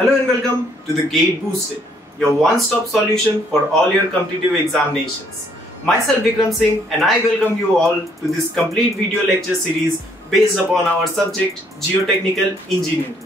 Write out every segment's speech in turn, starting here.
Hello and welcome to the Gate Boosted, your one-stop solution for all your competitive examinations. Myself Vikram Singh and I welcome you all to this complete video lecture series based upon our subject Geotechnical Engineering.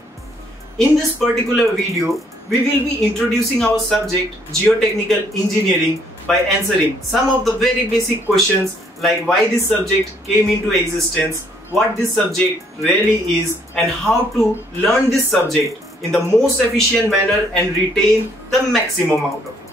In this particular video, we will be introducing our subject Geotechnical Engineering by answering some of the very basic questions like why this subject came into existence, what this subject really is and how to learn this subject in the most efficient manner and retain the maximum out of it.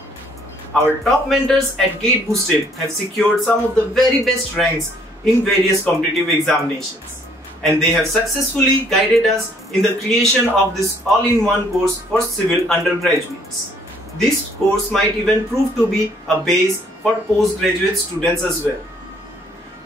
Our top mentors at Gate Boosted have secured some of the very best ranks in various competitive examinations and they have successfully guided us in the creation of this all-in-one course for civil undergraduates. This course might even prove to be a base for postgraduate students as well.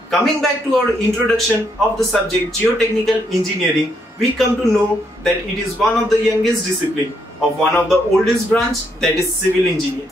Coming back to our introduction of the subject Geotechnical Engineering, we come to know that it is one of the youngest discipline of one of the oldest branch that is civil engineering.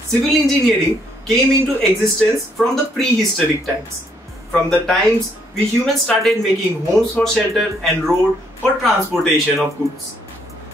Civil engineering came into existence from the prehistoric times. From the times we humans started making homes for shelter and road for transportation of goods.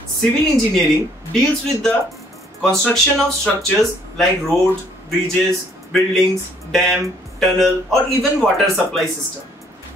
Civil engineering deals with the construction of structures like roads, bridges, buildings, dam, tunnel or even water supply system.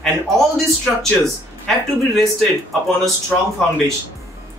And all these structures have to be rested upon a strong foundation.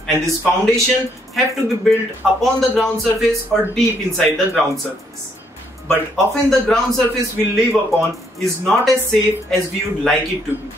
And this foundation have to be built upon the ground surface or deep inside the ground surface. But often the ground surface we live upon is not as safe as we would like it to be,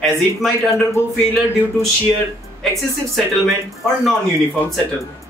as it might undergo failure due to shear excessive settlement or non-uniform settlement.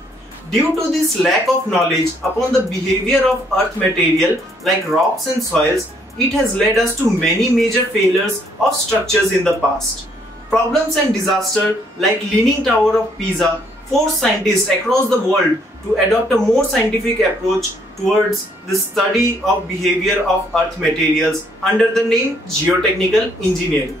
Due to this lack of knowledge upon the behavior of earth material like rocks and soils, it has led us to many major failures of structures in the past. Problems and disaster like Leaning Tower of Pisa forced scientists across the world to adopt a more scientific approach towards the study of behavior of earth materials under the name geotechnical engineering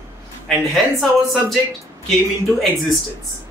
and hence our subject came into existence.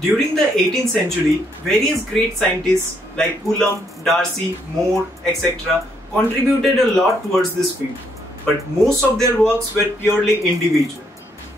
During the 18th century, various great scientists like Coulomb, Darcy, Mohr, etc. contributed a lot towards this field, but most of their works were purely individual.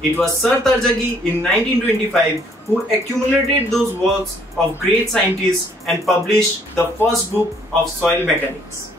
It was Sir Terzaghi in 1925 who accumulated those works of great scientists and published the first book of soil mechanics.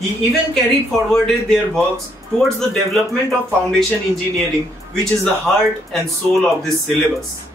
He even carried forwarded their works towards the development of foundation engineering which is the heart and soul of this syllabus.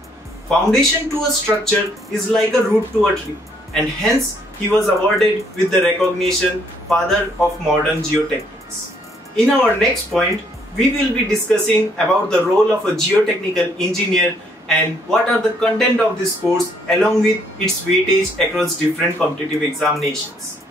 Foundation to a structure is like a root to a tree and hence he was awarded with the recognition father of modern geotechnics. In our next point, we will be discussing about the role of a geotechnical engineer and what are the content of this course along with its weightage across different competitive examinations.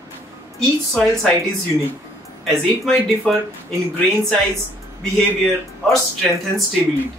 Each soil site is unique as it might differ in grain size, behavior or strength and stability.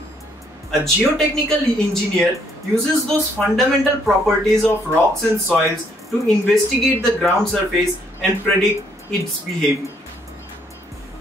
A geotechnical engineer uses those fundamental properties of rocks and soils to investigate the ground surface and predict its behavior.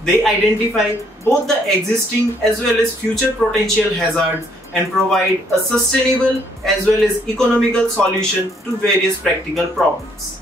They identify both the existing as well as future potential hazards and provide a sustainable as well as economical solution to various practical problems.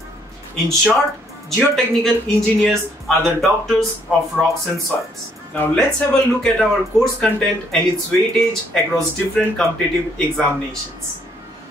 In short, geotechnical engineers are the doctors of rocks and soils. Now let's have a look at our course content and its weightage across different competitive examinations.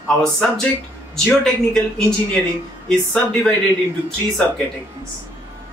Our subject, Geotechnical Engineering, is subdivided into three subcategories.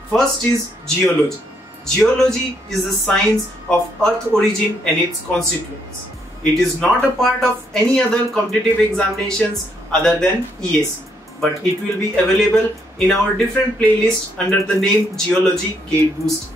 First is Geology. Geology is the science of earth origin and its constituents. It is not a part of any other competitive examinations other than ESE, but it will be available in our different playlists under the name Geology Gate Boost.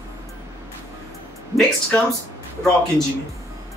Next comes rock engineering.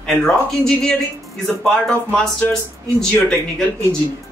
And rock engineering is a part of masters in geotechnical engineering.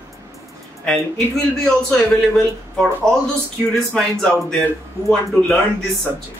And it will be also available for all those curious minds out there who want to learn this subject.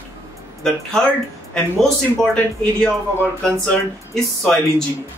The third and most important area of our concern is soil engineering.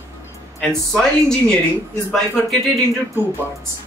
And soil engineering is bifurcated into two parts.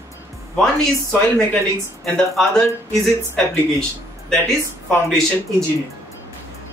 One is soil mechanics and the other is its application, that is foundation engineering.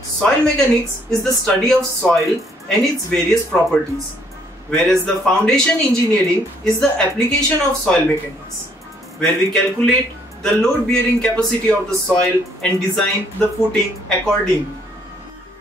Soil mechanics is the study of soil and its various properties, whereas the foundation engineering is the application of soil mechanics, where we calculate the load bearing capacity of the soil and design the footing accordingly.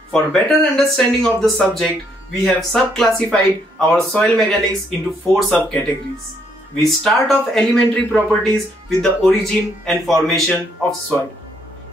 For better understanding of the subject, we have subclassified our soil mechanics into four subcategories. we start off elementary properties with the origin and formation of soil.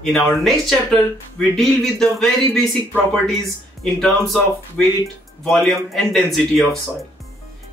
In our next chapter, we deal with the very basic properties in terms of weight, volume and density of soil.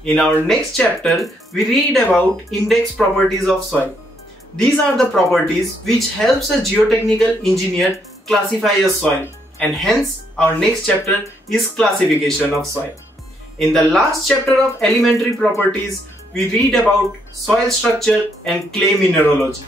In our next chapter, we read about index properties of soil. These are the properties which helps a geotechnical engineer classify a soil and hence our next chapter is classification of soil. In the last chapter of elementary properties, we read about soil structure and clay mineralogy.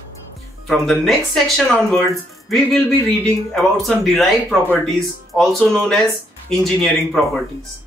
From the next section onwards, we will be reading about some derived properties also known as engineering properties.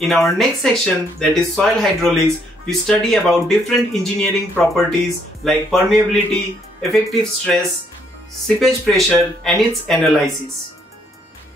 In our next section that is soil hydraulics, we study about different engineering properties like permeability, effective stress, seepage pressure and its analysis.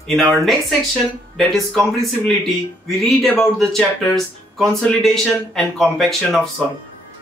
In our next section that is compressibility, we read about the chapters consolidation and compaction of soil.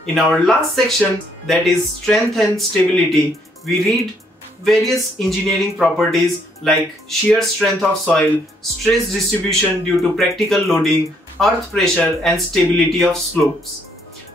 In our last section that is strength and stability, we read various engineering properties like shear strength of soil, stress distribution due to practical loading, earth pressure and stability of slopes.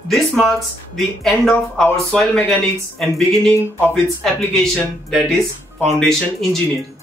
This marks the end of our soil mechanics and beginning of its application that is foundation engineering.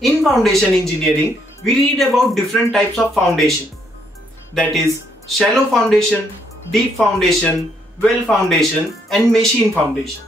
In foundation engineering, we read about different types of foundation. That is shallow foundation, deep foundation, well foundation and machine foundation.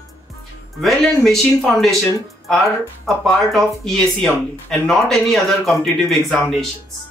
Well and machine foundation are a part of ESE only and not any other competitive examinations.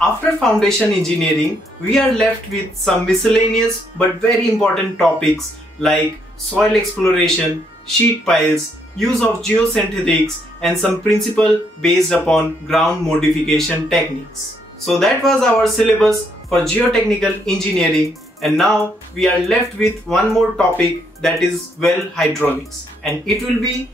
After foundation engineering, we are left with some miscellaneous but very important topics like soil exploration, sheet piles, use of geosynthetics and some principle based upon ground modification techniques. So that was our syllabus for geotechnical engineering and now we are left with one more topic that is well hydraulics and it will be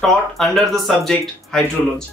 taught under the subject hydrology.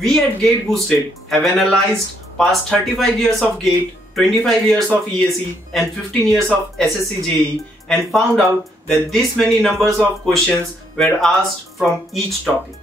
We at Gate Boosted have analyzed past 35 years of GATE, 25 years of ESE and 15 years of SSC JE and found out that this many numbers of questions were asked from each topic.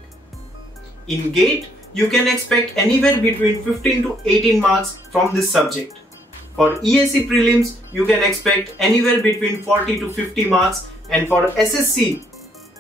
In GATE, you can expect anywhere between 15 to 18 marks from this subject. For ESE prelims, you can expect anywhere between 40 to 50 marks and for SSC,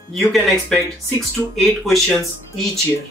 you can expect 6 to 8 questions each year.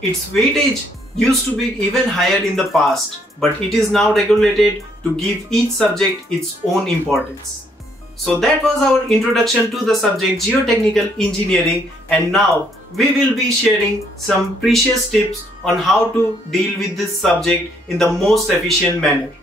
Its weightage used to be even higher in the past, but it is now regulated to give each subject its own importance. So that was our introduction to the subject geotechnical engineering and now we will be sharing some precious tips on how to deal with this subject in the most efficient manner.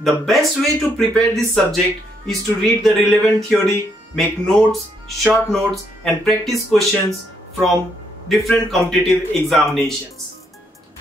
The best way to prepare this subject is to read the relevant theory, make notes, short notes and practice questions from different competitive examinations.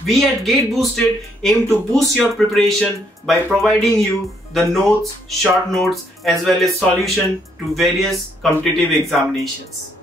We at Gate Boosted aim to boost your preparation by providing you the notes, short notes as well as solution to various competitive examinations.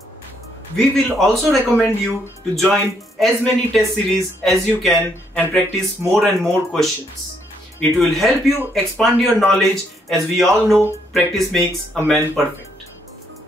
We will also recommend you to join as many test series as you can and practice more and more questions. It will help you expand your knowledge as we all know practice makes a man perfect.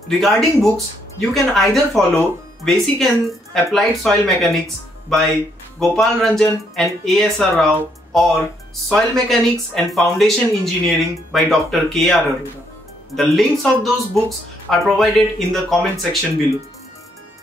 Regarding books, you can either follow Basic and Applied Soil Mechanics by Gopal Ranjan and ASR Rao or Soil Mechanics and Foundation Engineering by Dr. K.R. Arora. The links of those books are provided in the comment section below.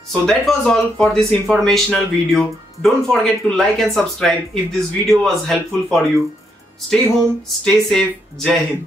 So that was all for this informational video. Don't forget to like and subscribe if this video was helpful for you. Stay home stay safe Jai Hind